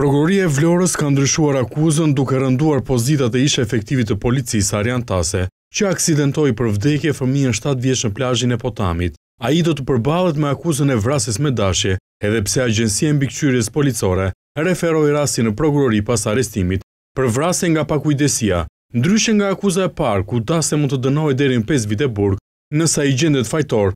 Prokuroria e Vlorës ka ndryshuar akuzën duke rënduar pozitat e ish-efektivit të policisë Arjan Tase, që aksidentoi për vdekje fëmijën shtatë vjeç në plazhin e Potamit. Ai do të përballet me akuzën e vrasjes me dashje, edhe pse agjencia e mbikëqyrjes policore referoi rastin në prokurori pas arrestimit për vrasje nga pakujdesia, ndryshe nga akuza e parë ku Tase mund të dënohej deri në pesë vite burg Nëse ai gjendet fajtor,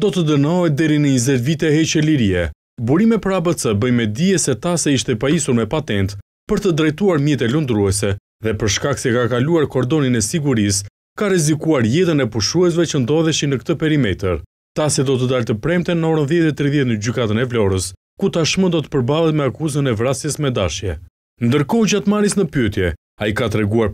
do të dënohet deri në njëzet vite heqje lirie. Burime për ABC bëjnë me dije se Tase ishte pajisur me patentë për të drejtuar mjete lundruese dhe për shkak se ka kaluar kordonin e sigurisë, ka rrezikuar jetën e pushuesve që ndodheshin në këtë perimetër. Tase do të dalë të premten në orën dhjetë e tridhjetë në Gjykatën e Vlorës, ku tashmë do të përballet me akuzën e vrasjes me dashje. Ndërkohë gjatë marrjes në pyetje, ai ka treguar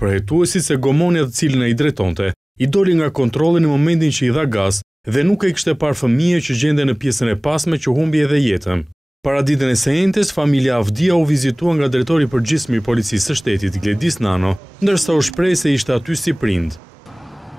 për hetuesit se gomonja të cilën ai drejtonte, i doli nga kontrolli në momentin që i dha gaz dhe nuk e kishte parë fëmijën që gjendej në pjesën e pasme që humbi edhe jetën. Paraditen e së enjtes, familja Avdia u vizitua nga drejtori i përgjithshëm i Policisë së Shtetit, Gledis Nano, ndërsa u shpreh se ishte aty si prind.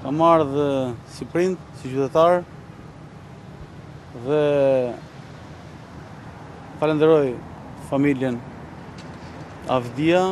Kam ardhë si prind, si qytetar dhe falenderoj familjen Avdia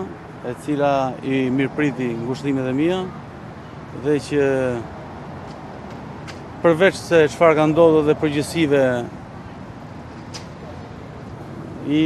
e cila i mirëpriti ngushëllimet e mia dhe që përveçse çfarë ka ndodhur dhe përgjegjësive i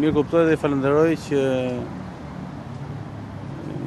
mirëkuptoj dhe i falenderoj që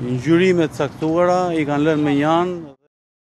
Ngjyrime të caktuara i kanë lënë mënjanë.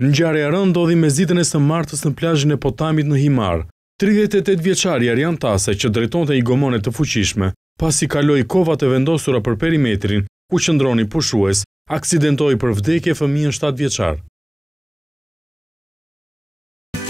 Ngjarja e rëndë ndodhi mesditën e së martës në plazhin e Potamit në Himarë. Tridhjetë e tetë vjeçari Arjan Tase që drejtonte një gomone të fuqishme, pasi kaloi bovat e vendosura për perimetrin ku qëndrojnë pushuesit, aksidentoi për vdekje fëmijën shtatë vjeçar.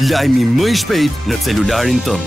Lajmi më i shpejtë në celularin tënd.